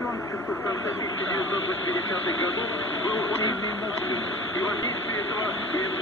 еще в конце 1980-х годов, был очень мощным, и воздействие этого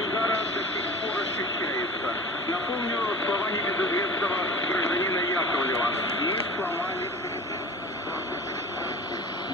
удара до сих пор ощущается. Напомню слова небезызвестного гражданина Яковлева. Мы сломали...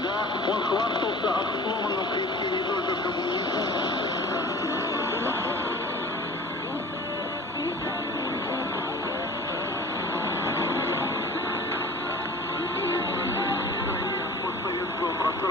Да, он хвастался от сломанном принципе не только коммунизма,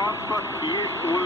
transfer fees will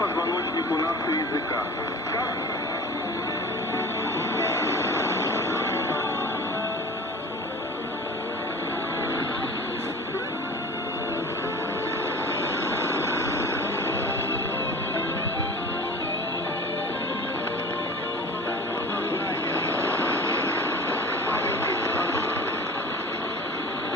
Позвоночник у нас у языка. Как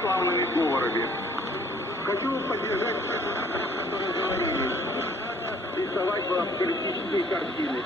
славными говорами. Хочу поддержать которые говорили. Рисовать бы апокалиптические картины.